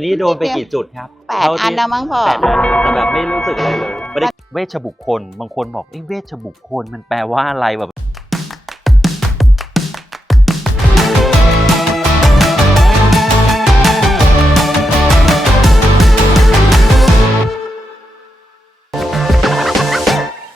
อันนี้โดนไปกี่จุดครับแปดเท่าอันที่แล้วมั้งพ่อแปดอันแต่แบบไม่รู้สึกอะไรเลยไม่ได้เวชบุคคล บางคนบอกเอ้ยเวชบุคคลมันแปลว่าอะไรแบบ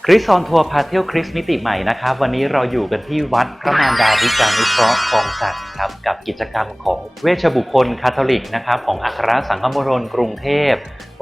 คริสออนทัวร์พาเที่ยวคริสมิติใหม่นะครับ วันนี้เราอยู่กันที่วัดพระมารดาวิจานุเคราะห์คลองจันทร์ครับกับกิจกรรมของเวชบุคคลคาทอลิกนะครับของอัครสังฆมรนกรุงเทพ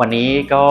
วันนี้ก็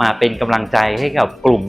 มาเป็นกำลังใจให้กับกลุ่ม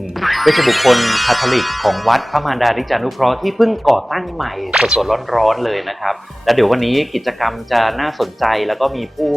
เวชบุคคลคาทอลิก ของวัดพระมารดาวิจานุเคราะห์ที่เพิ่งก่อตั้งใหม่สดๆร้อนๆเลยนะครับ แล้วเดี๋ยววันนี้กิจกรรมจะน่าสนใจแล้วก็มีผู้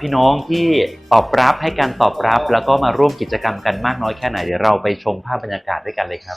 พี่น้องที่ตอบรับให้การตอบรับ แล้วก็มาร่วมกิจกรรมกันมากน้อยแค่ไหนเดี๋ยวเราไปชมภาพบรรยากาศด้วยกันเลยครับ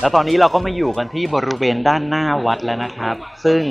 แล้วตอนนี้เราก็มาอยู่กันที่บริเวณด้านหน้าวัดแล้วนะครับ ซึ่ง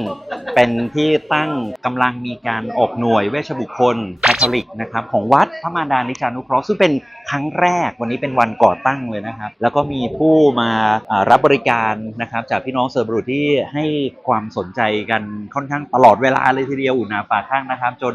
เป็นที่ตั้งกำลังมีการอบหน่วยเวชบุคคลคาทอลิกนะครับของวัดพระมารดานิจานุเคราะห์ซึ่งเป็นครั้งแรกวันนี้เป็นวันก่อตั้งเลยนะครับ แล้วก็มีผู้มาอ่ารับบริการนะครับ จากพี่น้องเซอร์บรุที่ให้ความสนใจกันค่อนข้างตลอดเวลาเลยทีเดียวอุ่นหนาฝาข้างนะครับ จน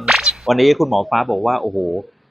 วันนี้คุณหมอฟ้าบอกว่าโอ้โห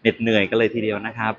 เหน็ดเหนื่อยกันเลยทีเดียวนะครับ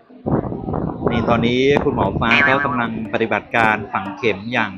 นี่ตอนนี้คุณหมอฟ้าก็กำลังปฏิบัติการฝังเข็มอย่าง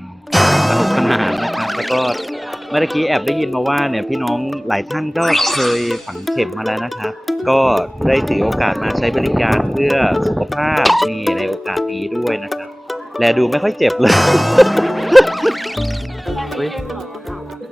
สนุกสนานนะครับ แล้วก็เมื่อกี้แอบได้ยินมาว่าเนี่ยพี่น้องหลายท่านก็เคยฝังเข็มมาแล้วนะครับ ก็ได้ถือโอกาสมาใช้บริการเพื่อสุขภาพนี่ในโอกาสนี้ด้วยนะครับ แลดูไม่ค่อยเจ็บเลยอุ๊ย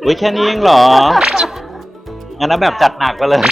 อุ้ยแค่นี้เองเหรอ งั้นเอาแบบจัดหนักไปเลย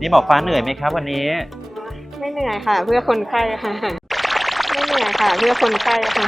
นี่หมอฟ้าเหนื่อยไหมครับวันนี้ ไม่เหนื่อยค่ะ เพื่อคนไข้ค่ะ ไม่เหนื่อยค่ะ เพื่อคนไข้ค่ะ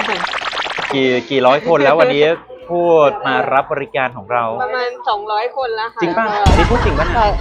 กี่กี่ร้อยคนแล้ววันนี้พูดมารับบริการของเรา ประมาณสองร้อยคนแล้วค่ะจริงป่ะนี่พูดจริงป่ะเนี่ย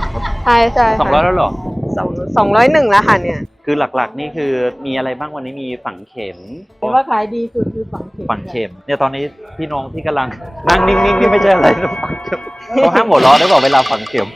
ใช่ใช่สองร้อยแล้วเหรอสองสองร้อยหนึ่งแล้วค่ะเนี่ย คือหลักๆ นี่คือมีอะไรบ้างวันนี้มีฝังเข็มแต่ว่าขายดีสุดคือฝังเข็มฝังเข็มเนี่ยตอนนี้พี่น้องที่กำลังนั่งนิ่งๆนี่ไม่ใช่อะไรนะฝังเข็มเขาห้ามหัวเราะได้บอกเวลาฝังเข็ม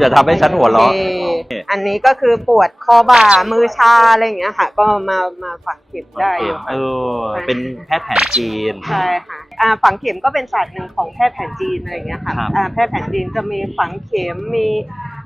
อย่าทำให้ฉันหัวเราะโอเคอันนี้ก็คือปวดคอบ่ามือชาอะไรอย่างเงี้ยค่ะ ก็มามาฝังเข็มฝังได้เข็มเออ เป็นแพทย์แผนจีน ใช่ค่ะอ่าฝังเข็มก็เป็นศาสตร์หนึ่งของแพทย์แผนจีนอะไรอย่างเงี้ยค่ะครับ อ่าแพทย์แผนจีนจะมีฝังเข็มมี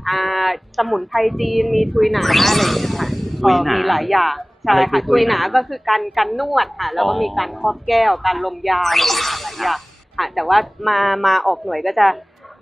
อ่าสมุนไพรจีนมีทุยหนาอะไรอย่างเงี้ยค่ะทุยหนาก็มีหลายอย่างใช่อะไรคืค่ะอทุทุยยหหนานาก็คือการการนวดค่ะ แล้วก็อ๋อมีการครอบแก้วการลมยาอะไรอย่างเงี้ยค่ะหลายอย่างค่ะแต่ว่ามามาออกหน่วยก็จะ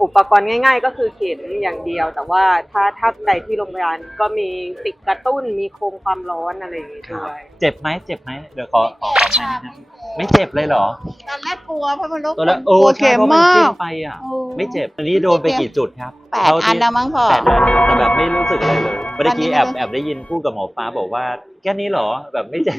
อุปกรณ์ง่าย ๆ ก็คือเข็มอย่างเดียว แต่ว่าถ้าถ้าไปที่โรงพยาบาลก็มีติดกระตุ้นมีโคมความร้อนอะไรอย่างเงี้ยด้วยเจ็บไหมเจ็บไหมเดี๋ยวขอขอขอให้นิดนึงไม่เจ็บเลยเหรอตอนแรกกลัวเพราะมันรบตัวแรกกโอ้ลัวใช่เข็มเพราะมันมาจิ้กมไปอะโอ้ไม่เจ็บอันนี้โดนไปกี่จุดครับแปดเท่าอันที่แล้วมั้งพ่อ แปดอันแต่แบบไม่รู้สึกอะไรเลยเมื่อกี้อันนี้แอบไม่รู้แอบได้ยินพูดกับหมอฟ้าบอกว่า แค่นี้เหรอแบบไม่เจ็บ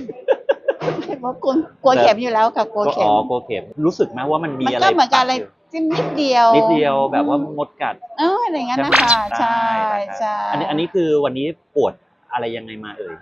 เพราะกลัวกลัวเข็มอยู่แล้วค่ะกลัวก็เข็อ๋มอกลัวเข็มรู้สึกไหมว่ามันมีมันอะไรก็เหมือนกับอะไร จิ้มนิดเดียวนิดเดียวแบบว่ามดกัด เอออะไรอย่างนั้นไหมนะคะ ใช่ได้ใช่ อันนี้อันนี้คือวันนี้ปวดอะไรยังไงมาเอ่ย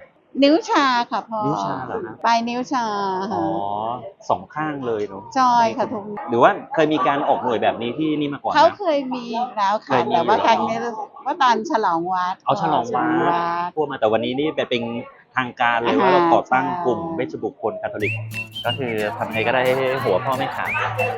นิ้วชาค่ะพ่อนิ้วชาเหรอครับปลายนิ้วชาอ๋อค่ะสองข้างเลยเนาะใช่ค่ะทุก หรือว่าเคยมีการออกหน่วยแบบนี้ที่นี่มาก่อนเขานะเคยมีแล้วเคค่ะยมี แต่ว่าอยู่ครั้งนี้ว่าตอนฉลองวัดเอาฉลองวัฉลดพวกมาแต่วันนี้นี่เป็นทางการเลยว่า เราก่อตั้งกลุ่มเวชบุคคลคาทอลิก ก็คือทำไงก็ได้ให้หัวพ่อไม่ขาด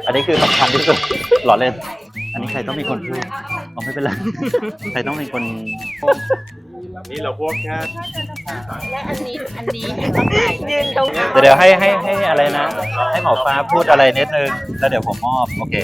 อันนี้คือสำคัญที่สุด หล่อเล่น อันนี้ใครต้องเป็นคนพูดเอาไม่เป็นไร ใครต้องเป็นคน นี่เราพวกแค่และอันนี้อันนี้ต้องใส่ยืนตรงเดี๋ยวเดี๋ยวให้ให้ให้อะไรนะ ให้หมอฟ้าพูดอะไรนิดนึง แล้วเดี๋ยวผมมอบโอเค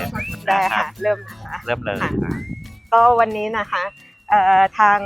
ได้ค่ะ เริ่มนะคะเริ่มเลยค่ะกก็วันนี้นะคะเอ่อทาง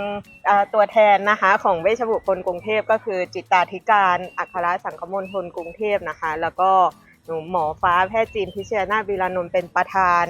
เอ่อตัวแทนนะคะของเวชบุคคลกรุงเทพก็คือจิตาธิการอัครสังคมณฑลกรุงเทพนะคะ แล้วก็ห นูหมอฟ้าแพทย์จีนพิเชียนาวีรานนท์เป็นประธาน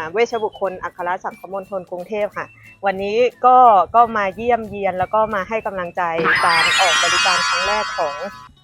าเวชบุคคล อัครสังคมณฑลกรุงเทพค่ะ วันนี้ก็ก็มาเยี่ยมเยียนแล้วก็มาให้กำลังใจการออกบริการครั้งแรกของ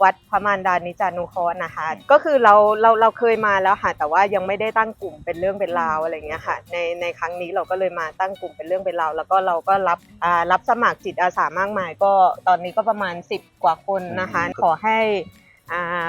วัดพระมารดานิจานุเคราะห์นะคะ ก็คือเราเราเราเคยมาแล้วค่ะ แต่ว่ายังไม่ได้ตั้งกลุ่มเป็นเรื่องเป็นราวอะไรเงี้ยค่ะ ในในครั้งนี้เราก็เลยมาตั้งกลุ่มเป็นเรื่องเป็นราวแล้วก็เราก็รับอ่ารับสมัครจิตอาสามากมาย ก็ตอนนี้ก็ประมาณ 10 กว่าคนนะคะ ขอให้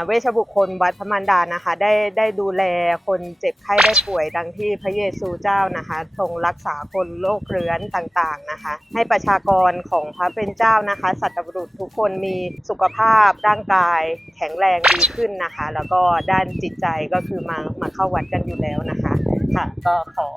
เวชบุคคลวัดพระมารดานะคะ ได้ได้ดูแลคนเจ็บไข้ได้ป่วยดังที่พระเยซูเจ้านะคะทรงรักษาคนโรคเรื้อนต่างๆนะคะ ให้ประชากรของพระเป็นเจ้านะคะ สัตว์บุรุษทุกคนมีสุขภาพร่างกายแข็งแรงดีขึ้นนะคะ แล้วก็ด้านจิตใจก็คือมามาเข้าวัดกันอยู่แล้วนะคะค่ะก็ขอ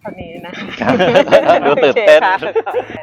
เท่านี้นะคะดูตื่นเต้นโอคค่ะ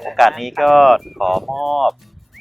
โอกาสนี้ก็ขอมอบ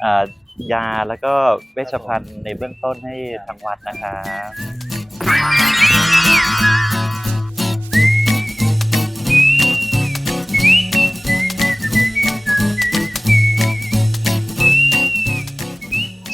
เอ่อ ยาแล้วก็เวชภัณฑ์ในเบื้องต้นให้ทางวัดนะคะ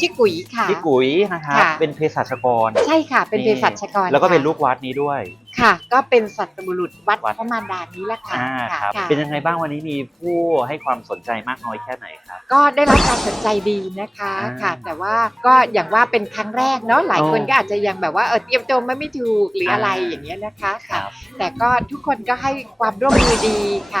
ชื่อกุ๋ยค่ะ พี่กุ๋ยนะครับค่ะ เป็นเภสัชกรใช่ค่ะ เป็นเภสัชกรแล้วก็เป็นค่ะลูกวัดนี้ด้วย ค่ะ ก็เป็นสัตบุรุษวัดวัด พระมารดานี้แหละค่ะอ่าค่ะครับ ค่ะเป็นยังไงบ้างวันนี้มีผู้ให้ความสนใจมากน้อยแค่ไหนครับ ก็ได้รับการสนใจดีนะคะอ่าค่ะ แต่ว่าก็อย่างว่าเป็นครั้งแรกเนาะหลายคนอ๋อก็อาจจะยังแบบว่าเออเตรียมตัวมาไม่ถูกหรืออะไรอ่า อย่างเงี้ยนะคะคค่ะ รับ แต่ก็ทุกคนก็ให้ความร่วมมือดีค่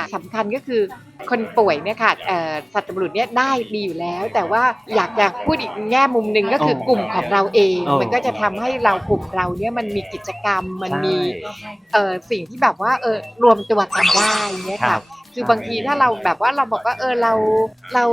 ะสำคัญก็คือคนป่วยเนี่ยค่ะเอ่อสัตว์บุรุษเนี่ยได้ดีอยู่แล้ว แต่ว่าอยากจะพูดอีกแง่มุมหนึ่งก็คืออ๋อกลุ่มของเราเองอ๋อมันก็จะทำให้เรากลุ่มเราเนี่ยมันมีกิจกรรมมันมีใช่เออสิ่งที่แบบว่าเออรวมตัวกันได้เนี่ยครัค่ะบคือบางทีถ้าเราแบบว่าเราบอกว่าเออเราเรา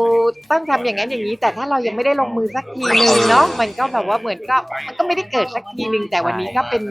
ต้องทำอย่างนั้นอย่างนี้ แต่ถ้าเรายังไม่ได้ลงมือสักทีหนึ่งเนาะมันก็แบบว่าเหมือนก็มันก็ไม่ได้เกิดสักทีหนึ่งแต่วันนี้ก็เป็น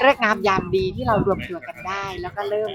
เรื่องงามยามดีที่เรารวมตัวกันได้ แล้วก็เริ่ม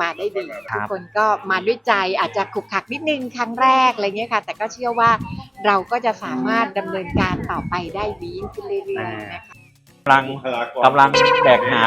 มาได้ดีครับทุกคนก็มาด้วยใจอาจจะขลุกขลักนิดนึงครั้งแรกอะไรเงี้ยค่ะ แต่ก็เชื่อว่าเราก็จะสามารถดำเนินการต่อไปได้ดียิ่งขึ้นเรื่อยๆนะคะ กำลังกำลังแบกหา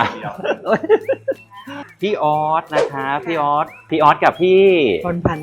พี่ออสนะคะ พี่ออสพี่ออสกับพี่คนพัน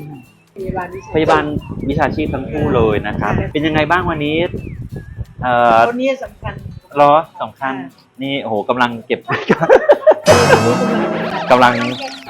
พยาบาลวิชาชีพทั้งคู่เลยนะครับ เป็นยังไงบ้างวันนี้ เอ่อคนนี้สำคัญรอสำคัญ นี่โอ้โหกำลังเก็บกำลัง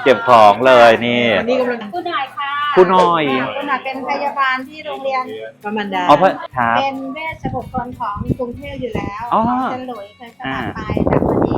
เก็บของเลยนี่วันนี้กำลังคุณหน่อยค่ะ คุณหน่อย คุณหน่อยเป็นพยาบาลที่โรงเรียน ประมาณดาเอาพระครับ เป็นเวชบุคคลของกรุงเทพอยู่แล้วอ๋อเฉนหลุยเคยสมัครไปแต่พอดี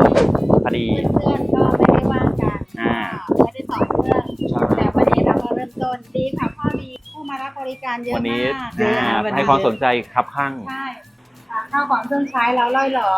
พอดี เพื่อนๆก็ไม่ได้ว่างกันอ่าไม่ได้สอนเพื่อนแต่วันนี้เราก็เริ่มต้นดีค่ะพ่อมีผู้มารับบริการเยอะวันนี้มากอ่าให้ความสนใจครับข้าง ใช่ค่ะ ข้าวของเครื่องใช้แล้วล่อยหลอ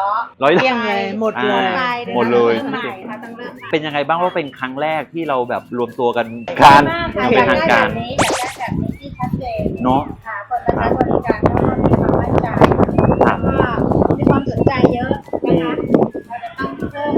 ร้อยเกลี้ยงเลยหมดเลยอ่าไปหมดเลยต้องริ่ใหม่ค่ะต้องเริ่มใหม่เป็นยังไงบ้างว่าเป็นครั้งแรกที่เราแบบรวมตัวกันการมากค่ะเป็นทางการอยได้แบบนี้อยากได้แบบนี้ที่ชัดเจนเนาะ ค่ะคนมาใช้บริการก็มีความมั่นใจครับแล้วก็มีความสนใจเยอะนะคะเราจะต้องเพิ่ม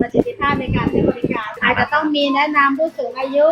ประสิทธิภาพในการให้บริการ อาจจะต้องมีแนะนำผู้สูงอายุ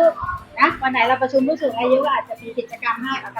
นะวันไหนเราประชุมผู้สูงอายุก็อาจจะ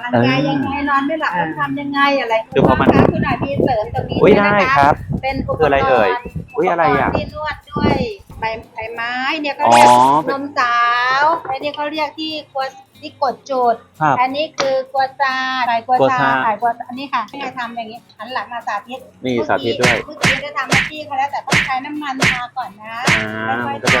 ลังกายเออยังไงนอนไม่หลับต้องทำยังไงอะไรคือพอมันคะคุณหน่อยมีเสริมตรงนี้อุ้ยด้วยได้นะคะครับ เป็นอุปคืออะไรกเอ่รยณ์อุ๊ยอะไรอะปกณ์ที่นวดด้วยใบใบไม้เนี่ยก็อ๋อเรียกเป็นนมสาวไอ้นี่เขาเรียกที่กลัว ที่กดจุด ครับอันนี้คือกลัวซาไข่กลัวกัวซาซาไข่กลัวซาอันนี้ค่ะให้ทำอย่างนี้หันหลังมาสาธิตนี่สาธิตด้วยเมื่อกี้ได้ทำหน้าที่เขาแล้วแต่ต้องใช้น้ำมันทาก่อนนะอ่าค่มัอยนๆก็จะ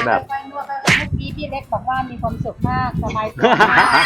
แบบ ค่อยๆนวดเมื่อกี้พี่เล็กบอกว่ามีความสุขมากสบายตัวมาก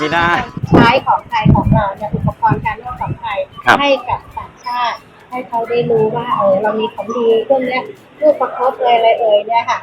มีหน้า ใช้ของไทยของเราเนี่ยอุปกรณ์การนวดของไทยครับให้กับต่างชาติ ให้เขาได้รู้ว่าเออเรามีของดีพวกเนี้ยลูกประคบเลยอะไรเอ่ยเนี่ยค่ะ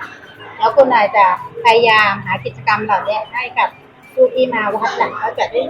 แล้วคุณนายจะพยายามหากิจกรรมเหล่านี้ให้กับผู้ที่มาวัดหลังเขาจะได้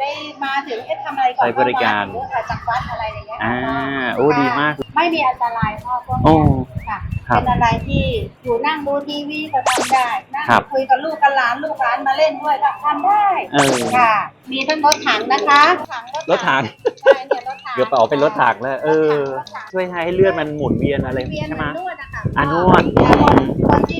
ได้มาถึงเอ๊ะทำอะไรก่อนใช้บริการหรือออกจากวัดอะไรอย่างเงี้ยอ่าค่ะโอ้ดีมาก ไม่มีอันตรายเพราะพวกโอ้ เนี้ยค่ะครับเป็นอะไรที่อยู่นั่งดูทีวีก็ทำได้นั่งครับ คุยกับลูกกับหลานลูกหลานมาเล่นด้วยก็ทำได้เออค่ะ มีทั้งรถถังนะคะถังรถถังใช่เนี่ยรถถังเดี๋ยวต่อเป็นรถถังแล้ว เออ รถถังช่วยให้เลือดมันหมุนเวียนอะไรเวียนใช่ไหม นวดนะคะ อะนวดคนคนที่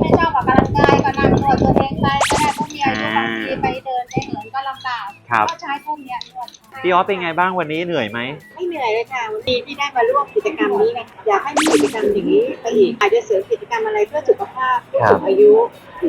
ไม่ชอบออกกำลังกายก็นั่งนวดตัวเองไปก็ได้พวกมีอายุบางทีไปเดินไปเหินก็ลำบากครับ ก็ใช้พวกเนี้ยนวดให้พี่ออสเป็นไงบ้างวันนี้เหนื่อยไหม ไม่เหนื่อยเลยค่ะวันนี้ที่ได้มาร่วมกิจกรรมนี้นะคะอยากให้มีกิจกรรมอย่างนี้ไปอีกอาจจะเสริมกิจกรรมอะไรเพื่อสุขภาพผู้สูงอายุ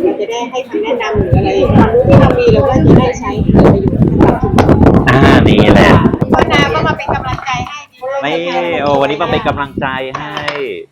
อยากจะได้ให้คำแนะนำหรืออะไรความรู้ที่เรามีเราก็จะได้ใช้เกิดประโยชน์ให้กับชุมชนอ่านี่แหละพ่อนาก็มาเป็นกำลังใจให้ดีด้วย ไม่โอ้วันนี้มาเป็นกำลังใจให้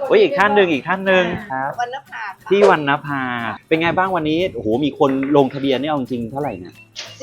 โอ้ยอีกท่านหนึ่งอีกท่านหนึ่งครับวันนภาค่ะพี่วรรณภา เป็นไงบ้างวันนี้โอ้โหมีคนลงทะเบียนเนี่ยเอาจริงๆเท่าไหร่นะ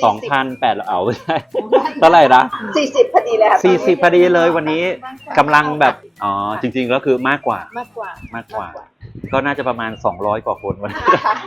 สองพันแปดเอาไม่ใช่เท่าไหร่นะสี่สิบพอดีแล้วสี่สิบพอดีเลยวันนี้กำลังแบบอ๋อจริงๆแล้วคือมากกว่ามากกว่ามากกว่า ก็น่าจะประมาณ 200 กว่าคนวันนี้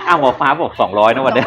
อ้าวหมอฟ้าบอก200นะวันนี้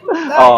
ส องร้อยกว่าคนค่ะก็อ๋อ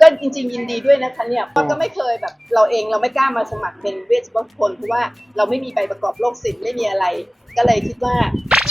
ก็จริงๆยินดีด้วยนะคะเนี่ยเพราะก็ไม่เคยแบบเราเองเราไม่กล้ามาสมัครเป็นเวชบุคคลเพราะว่าเราไม่มีใบประกอบโรคศิลป์ไม่มีอะไร ก็เลยคิดว่า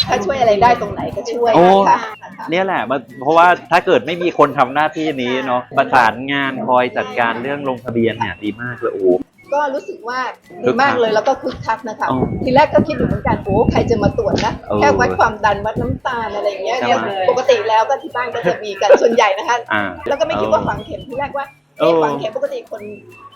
ถ้าช่วยอะไรได้ตรงไหนก็ช่วยโอ้ นะคะเนี่ยแหละมันเพราะว่าถ้าเกิดไม่มีคนทำหน้าที่นี้เนาะประสานงานคอยจัดการเรื่องลงทะเบียนเนี่ยดีมากเลยโอ้โห ก็รู้สึกว่าดีมากเลยแล้วก็คึกคักนะคะอ๋อทีแรกก็คิดอยู่เหมือนกันโอ้ใครจะมาตรวจนะเออแค่วัดความดันวัดน้ำตาลอะไรอย่างเงี้ยใช่เนี่ยไหมปกติแล้วก็ที่บ้านก็จะมีกันส่วนใหญ่นะคะอ่าแล้วก็ไม่คิดว่าฝังเข็มที่แรกว่าเอเอ๊ะอฝังเข็มปกติคน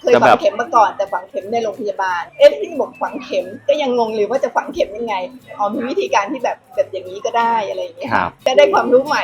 เคยจะแบฝับงเข็มมาก่อนแต่ฝังเข็มในโรงพยาบาล เอ๊ะที่บอกฝังเข็มก็ยังงงเลยว่าจะฝังเข็มยังไงอ๋อมีวิธีการที่แบบแบบอย่างนี้ก็ได้อะไรอย่างเงี้ยครับก็ได้ความรู้ใหม่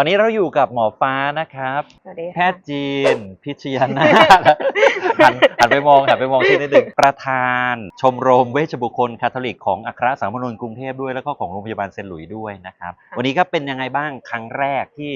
อนนี้เราอยู่กับหมอฟ้านะครับ สวัสดีแพค่ะทย์จีน พิชยานาถหันหันไปมองหันไปมองที่นิดหนึ่งประธาน ชมรมเวชบุคคลคาทอลิกของอัครสามนนกรุงเทพด้วยแล้วก็ของโรงพยาบาลเซนต์หลุยส์ด้วยนะครับ วันนี้ก็เป็นยังไงบ้างครั้งแรกที่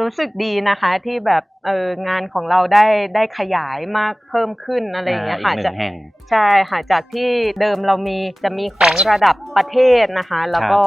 รู้สึกดีนะคะที่แบบเอองานของเราได้ได้ขยายมากเพิ่มขึ้นอะไรอย่างเงี้ยอีค่ะกหนึ่จะงแห่ง ใช่ค่ะจากที่เดิมเรามีจะมีของระดับประเทศนะคะ แล้วก็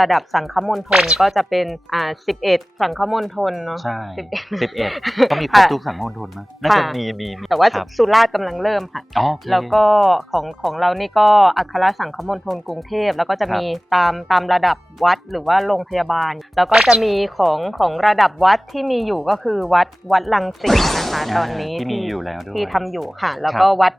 ระดับสังคมณฑลก็จะเป็นอ่า11 สังคมณฑลเนาะใช่11สิบเอ็ดก็มีครบค่ะทุกสังคมณฑลมั้ยน่าจะค่ะมีมีมีแต่ว่าครับสุราษฎร์กำลังเริ่มค่ะอ๋อโอเคแล้วก็ของของเรานี่ก็อัครสังคมณฑลกรุงเทพ แล้วก็จะครับมีตามตามระดับวัดหรือว่าโรงพยาบาล แล้วก็จะมีของของระดับวัดที่มีอยู่ก็คือวัดวัดลังสิตนะคะตอนนี้ที่มีอยู่แล้วด้วยที่ทำอยู่ค่ะ แล้วครับก็วัด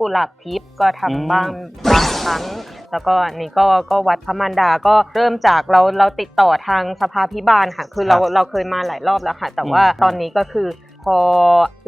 กุหลาบทิพย์ก็ทำอืมบ้างบางครั้งแล้วก็อันนี่ก็ก็วัดพระมารดาก็เริ่มจากเราเราติดต่อทางสภาพิบาลค่ะ คือเราครับเราเคยมาหลายรอบแล้วค่ะ แต่ว่าอืมตอนนี้ก็คือพอ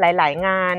หลายๆ งาน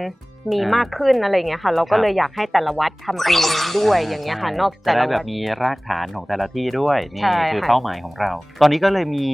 มีอ่ามมากขึ้นอะไรอย่างเงี้ยค่ะ เราก็ครับเลยอยากให้แต่ละวัดทำเองด้วยอย่างเงี้ยค่ะใช่นอกจะแต่ได้ละแบวับดมีรากฐานของแต่ละที่ด้วยนี่ใช่คือค่ะเป้าหมายของเรา ตอนนี้ก็เลยมี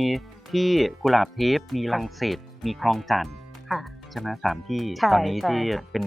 ที่กุหลาบทิพย์มีลังสิตมีคลองจันทร์ค่ะ ใช่ไหมสามที่ใช่ตอนนี้ใช่ที่ค่ะ เป็น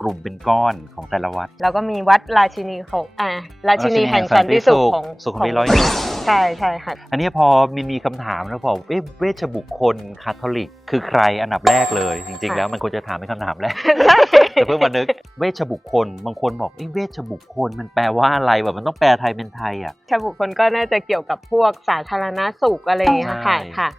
กลุ่มเป็นก้อนของแต่ละวัดแล้วก็มีวัดราชินีของอ่าราชินีแห่งสันติสุขของสุขุมของวิทร้อยหนึ่งใช่ใช่ค่ะอันนี้พอมีมีคำถามแล้วพอเอ๊ะเวชบุคคลคาทอลิก คือใครอันดับแรกเลย จริงๆค่ะแล้วมันควรจะถามเป็นคำถามแรก ใช่ แต่เพิ่งมานึกเวชบุคคลบางคนบอกเอ้เวชบุคคลมันแปลว่าอะไรแบบมันต้องแปลไทยเป็นไทยอะ ชาวบุคคลก็น่าจะเกี่ยวกับพวกสาธารณสุขอะไรอย่างเงี้ยค่ะใช่ ค่ะ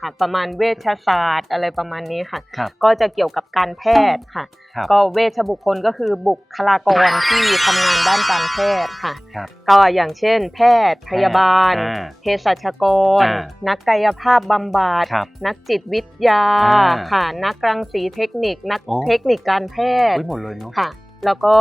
ค่ะ ประมาณเวชศาสตร์อะไรประมาณนี้ค่ะ ครับ ก็จะเกี่ยวกับการแพทย์ค่ะ ครับก็เวชบุคคลก็คือบุคลากรที่ทำงานด้านการแพทย์ค่ะ ครับ ก็อย่างเช่น แพทย์พยาบาล อ่าเภสัชกร อ่า นักกายภาพบำบัดครับ นักจิตวิทยาอ่าค่ะ นักรังสีเทคนิค นักโอ้ เทคนิคการแพทย์ อุ๊ยหมดเลยเนาะ ค่ะ แล้วก็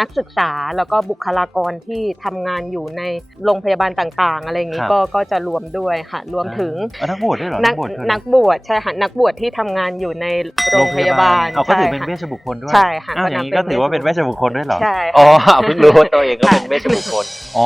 นักศึกษาแล้วก็บุคลากรที่ทำงานอยู่ในโรงพยาบาลต่างๆ อะไรอย่างนี้ครับ ก็ก็จะรวมด้วยค่ะ รวมถึงอ่านักบวชด้วยเหรอนักบวชด้วยเหรอนักบวชใช่ค่ะนักบวชที่ทำงานอยู่ในโรงพยาบาลเอาก็ถือเป็นใช่เวค่ะชบุคคลด้วยใช่ค่ะอ้าวก็อนัย่าบงนี้เป็นก็ถือว่าเป็นเวชบุคคลด้วยเหรอ ใช่อ๋อค่ะเพิ่งรู้ว่าตัวเองก็เป็นค่ะเวชบุคคล อ๋อ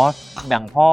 อย่างพ่อ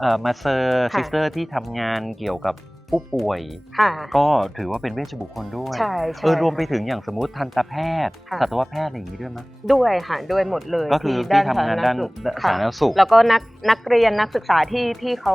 เอ่อมาเซอร์ค่ะ ซิสเตอร์ที่ทำงานเกี่ยวกับ ผู้ป่วย ค่ะ ก็ถือว่าเป็นเวชบุคคลด้วย ใช่ใช่เออรวมไปถึงอย่างสมมุติทันตแพทย์ ค่ะ สัตวแพทย์อะไรอย่างนี้ด้วยมั้ย ด้วยค่ะด้วยหมดเลยก็คือที่ทำงานด้านสาธารณสุขสาธารณสุข แล้วก็นักนักเรียนนักศึกษาที่ที่เขา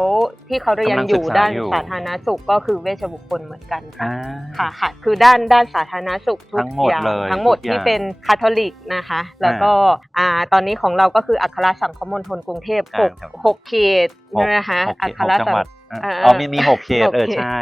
ที่เขาเรียนกำลังอยู่ศึกษาด้านอยู่ สาธารณสุขก็คือเวชบุคคลเหมือนกันค่ะ อ่า ค่ะค่ะคือด้านด้านสาธารณสุขทุทั้กงหมดอย่างเลยทั้งหมดทุกอย่างที่เป็นคาทอลิกนะคะ แล้วก็อ่าตอนนี้ของเราก็คืออัครสังคมณฑลกรุงเทพหกอ่าครับหกเขตหก นะคะหกอัเขตคหกรจังสังหวัดอะเอออ๋อมีมีหกเขตหกเออเขตใช่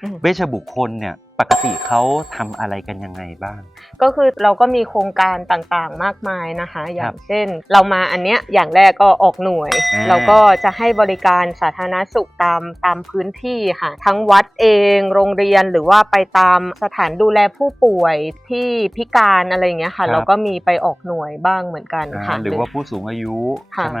อืมเวชบุคคลเนี่ย ปกติเขาทำอะไรกันยังไงบ้าง ก็คือเราก็มีโครงการต่างๆมากมายนะคะอคย่ารังบเช่น เรามาอันเนี้ยอย่างแรกก็ออกหน่วย อ่า เราก็จะให้บริการสาธารณสุขตามตามพื้นที่ค่ะ ทั้งวัดเองโรงเรียนหรือว่าไปตามสถานดูแลผู้ป่วยที่พิการอะไรอย่างเงี้ยค่ะ เราก็มีไปออกหน่วยบ้างเหมือนกันอ่าค่ะหรือว่าผู้สูงอายุค่ะ ใช่ไหม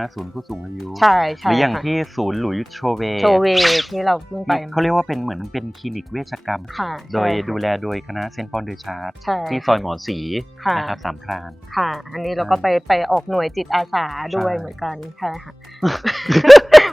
ศูนย์ผู้สูงอายุใช่หใช่รืออย่างค่ะที่ศูนย์หลุยส์โชเวโชเวที่เราเพิ่งไปเขาเรียกว่าเป็นเหมือนเป็นคลินิกเวชกรรม ค่ะโดยใช่ค่ะดูแลโดยคณะเซนต์ปอนเดชาร์ดใช่ที่ซอยหมอสีค่ะนะครับสามพรานค่ะ อันนี้เราก็ไปไปออกหน่วยจิตอาสาด้วยใช่เหมือนกันใช่ค่ะ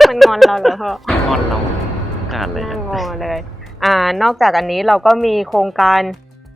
มันงอนเราแล้วเหรองอนเราการเลยน่านะงอเลยอ่านอกจากอันนี้เราก็มีโครงการ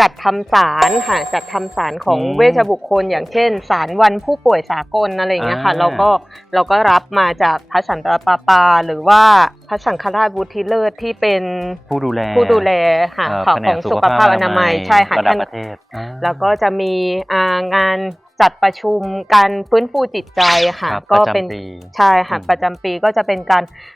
จัดทำสารค่ะจัดทำสารของอืมเวชบุคคล อย่างเช่น สารวันผู้ป่วยสากลอะไรอย่างเงี้ยค่ะอ่าเราก็เราก็รับมาจากพระสันตะปาปา หรือว่าพระสังฆราชวุฒิเลิศที่เป็นผู้ดูแลผู้ดูแลค่ะเอ่อของแผนของสุขภาพอนามัยใช่ค่ะระดับท่านประเทศอ่าแล้วก็จะมีอ่างาน จัดประชุมการฟื้นฟูจิตใจค่ะครับก็ประจำเป็นปีใช่ค่ะอืม ประจำปีก็จะเป็นการ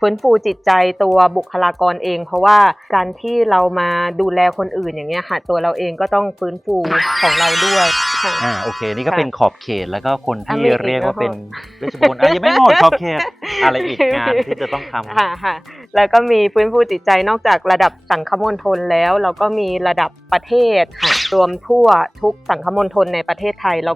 ฟื้นฟูจิตใจตัวบุคลากรเอง เพราะว่าการที่เรามาดูแลคนอื่นอย่างเงี้ยค่ะ ตัวเราเองก็ต้องฟื้นฟูของเราด้วยค่ะ อ่าโอเค นี่ก็ค่ะเป็นขอบเขตแล้วก็คนที่อะมีอีกเรียกว่านะคะเป็นเวชบุคคลอะยังไม่หมดขอบเขตอะไรอีกงานที่จะต้องทำ ค่ะค่ะ แล้วก็มีฟื้นฟูจิตใจนอกจากระดับสังคมณฑลแล้ว เราก็มีระดับประเทศค่ะรวมทั่วทุกสังคมณฑลในประเทศไทย เรา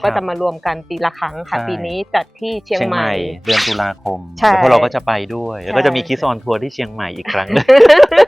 ก็ครับจะมารวมกันปีละครั้งค่ะใช่ ปีนี้จัดที่เชียงใหม่ เดือนตุลาคมใช่แล้วพวกเราก็จะไปด้วย แล้วก็จะมีใช่ คิสออนทัวร์ที่เชียงใหม่อีกครั้งหนึง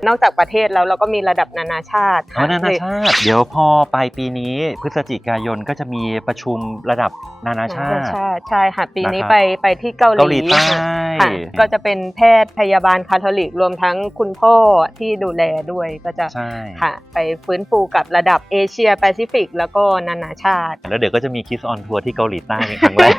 นอกจากประเทศแล้วเราก็มีระดับนานาชาติอ๋อค่ะ นานาชาติ เดี๋ยวพอปลายปีนี้พฤศจิกายนก็จะมีประชุมระดับนานาชานาตินาชาติใช่ค่ะปีนี้นะครับ ไปไปที่เกาหเกาหลีลีใต้ค่ะค่ะก็จะเป็นแพทย์พยาบาลคาทอลิกรวมทั้งคุณพ่อที่ดูแลด้วยก็จะใช่ค่ะไปฟื้นฟูกับระดับเอเชียแปซิฟิกแล้วก็นานาชาติ แล้วเดี๋ยวก็จะมีคิสออนทัวร์ที่เกาหลีใต้เป็นครั้งแรก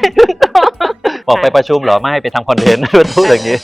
บอกไปประชุมเหรอไม่ไปทำคอนเทนต์พูดอย่างนี้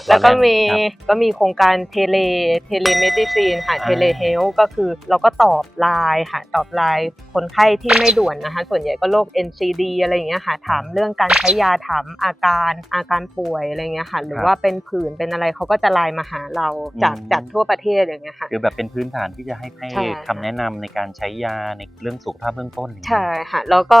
แล้วก็มีครับก็มีโครงการเทเลเทเลเมดิซีนค่ะอ่าเทเลเฮลก็คือเราก็ตอบไลน์ค่ะตอบไลน์คนไข้ที่ไม่ด่วนนะคะส่วนใหญ่ก็โรค NCD อะไรอย่างเงี้ยค่ะถามเรื่องการใช้ยาถามอาการอาการป่วยอะไรเงี้ยค่ะหรือว่าเป็นผื่นเป็นอะไรเขาก็จะไลน์มาหาเราจากอืมจากทั่วประเทศอย่างเงี้ยค่ะคือแบบเป็นพื้นฐานที่จะให้ให้ใช่คำแนะนำในการใช้ยาในเรื่องสุขภาพเบื้องต้นอย่างนี้ใช่ค่ะแล้วก็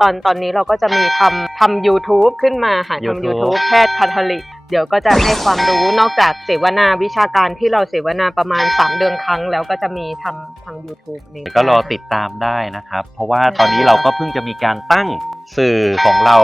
ตอนตอนนี้เราก็จะมีทำทำ YouTube ขึ้นมาค่ะ YouTube ทำ YouTube แพทย์คาทอลิกเดี๋ยวก็จะให้ความรู้นอกจากเสวนาวิชาการที่เราเสวนาประมาณ 3 เดือนครั้ง แล้วก็จะมีทำทำ YouTube นี้ก็รอติดตามได้นะครับ เพราะว่าตอนนี้เราก็เพิ่งจะมีการตั้งสื่อของเรา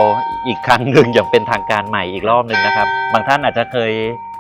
อีกครั้งหนึ่งอย่างเป็นทางการใหม่อีกรอบหนึ่งนะครับ บางท่านอาจจะเคย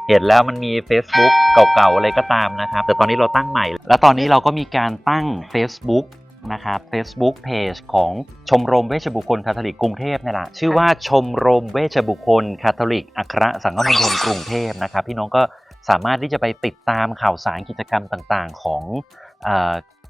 เห็นแล้วมันมี Facebook เก่าๆอะไรก็ตามนะครับ แต่ตอนนี้เราตั้งใหม่ แล้วตอนนี้เราก็มีการตั้ง Facebook นะครับ Facebook Page ของชมรมเวชบุคคลคาทอลิกกรุงเทพนี่แหละชื่อว่าชมรมเวชบุคคลคาทอลิกอัครสังฆมณฑลกรุงเทพนะครับ พี่น้องก็สามารถที่จะไปติดตามข่าวสารกิจกรรมต่างๆ ของ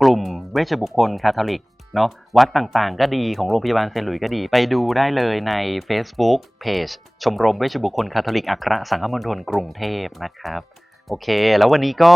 กลุ่มเวชบุคคลคาทอลิก เนาะวัดต่างๆ ก็ดีของโรงพยาบาลเซนต์หลุยส์ก็ดี ไปดูได้เลยใน Facebook Page ชมรมเวชบุคคลคาทอลิกอัครสังฆมณฑลกรุงเทพนะครับ โอเค แล้ววันนี้ก็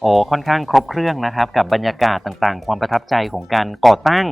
โอ้ค่อนข้างครบเครื่องนะครับ กับบรรยากาศต่างๆ ความประทับใจของการก่อตั้ง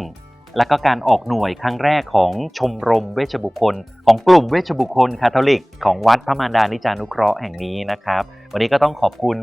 และก็การออกหน่วยครั้งแรกของชมรมเวชบุคคล ของกลุ่มเวชบุคคลคาทอลิก ของวัดพระมารดานิจานุเคราะห์แห่งนี้นะครับ วันนี้ก็ต้องขอบคุณ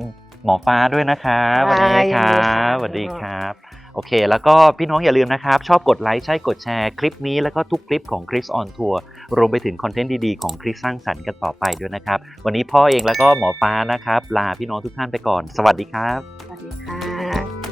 หมอฟ้าด้วยนะครับวันนี้คค่ะยินดีรัค่ะบสวัสดีครับ โอเค แล้วก็พี่น้องอย่าลืมนะครับ ชอบกดไลค์ใช่กดแชร์คลิปนี้แล้วก็ทุกคลิปของคริสออนทัวร์รวมไปถึงคอนเทนต์ดีๆของคริสสร้างสรรค์กันต่อไปด้วยนะครับ วันนี้พ่อเองแล้วก็หมอฟ้านะครับ ลาพี่น้องทุกท่านไปก่อน สวัสดีครับ สวัสดีค่ะ